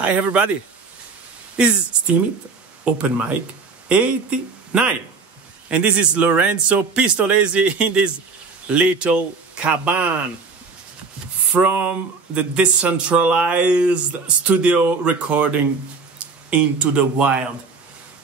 Hi everybody. This is Steamit Open Mic 89. And this is Lorenzo Pistolesi in this little caban from the decentralized studio recording into the wild.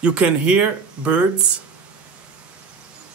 You can hear birds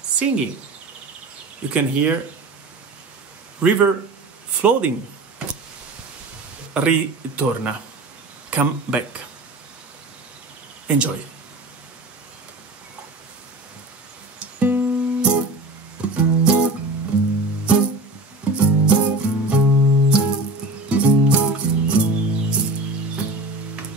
singing. You can hear river floating. Ritorna. Come back. Enjoy.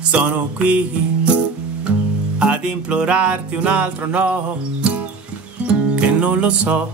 Sono qui ad implorarti un altro no, che non lo so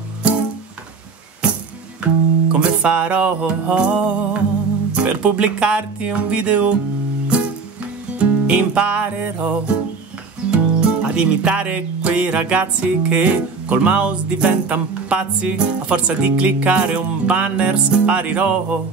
come farò per pubblicarti un video. Imparerò ad imitare quei ragazzi che col mouse diventano pazzi. A forza di cliccare un banner sparirò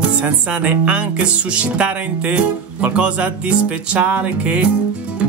senza neanche suscitare in te qualcosa di speciale che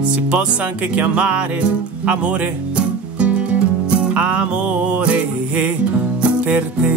si possa anche chiamare amore. Amore per te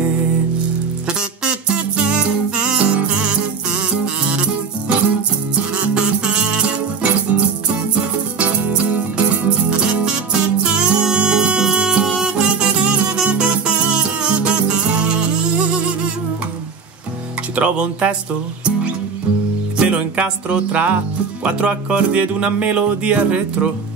ci trovo un testo e te lo incastro tra quattro accordi ed una melodia retro.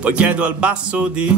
Poi chiedo al basso di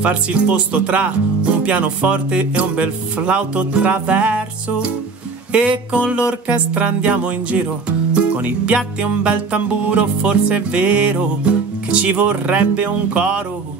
farsi il posto tra un pianoforte e un bel flauto traverso e con l'orchestra andiamo in giro con i piatti e un bel tamburo forse è vero che ci vorrebbe un coro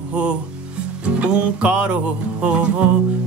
un coro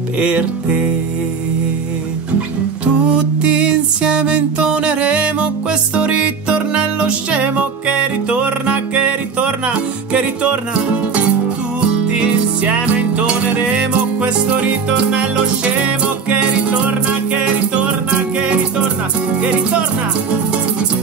per te tutti insieme intoneremo questo ritornello scemo che ritorna che ritorna che ritorna tutti insieme intoneremo questo ritornello scemo che ritorna, che ritorna, che ritorna, che ritorna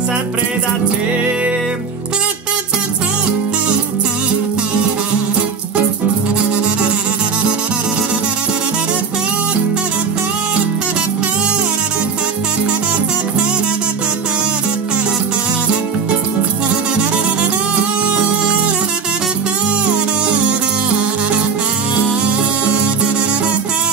sempre da te.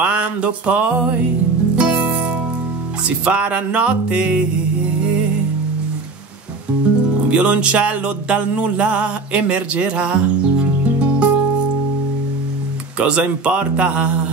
Quando poi si farà notte, un violoncello dal nulla emergerà. Cosa importa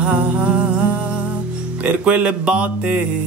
per quelle botte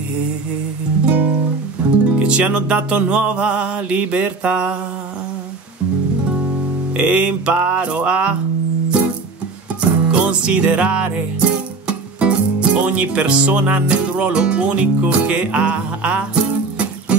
che ci hanno dato nuova libertà? E imparo a considerare ogni persona nel ruolo unico che ha.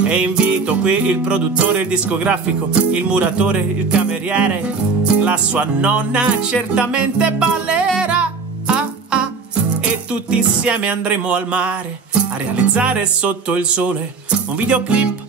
E invito qui il produttore, il discografico, il muratore, il cameriere, la sua nonna certamente ballerà. Ah, ah. E tutti insieme andremo al mare a realizzare sotto il sole un videoclip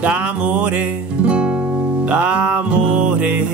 d'amore, d'amore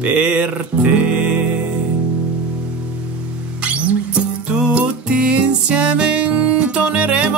per te.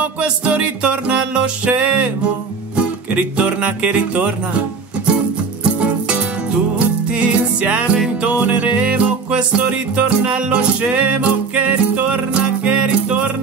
Intoneremo questo ritornello scemo. Che ritorna, che ritorna. Tutti insieme intoneremo questo ritornello scemo. Che ritorna, che ritorna,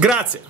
Grazie.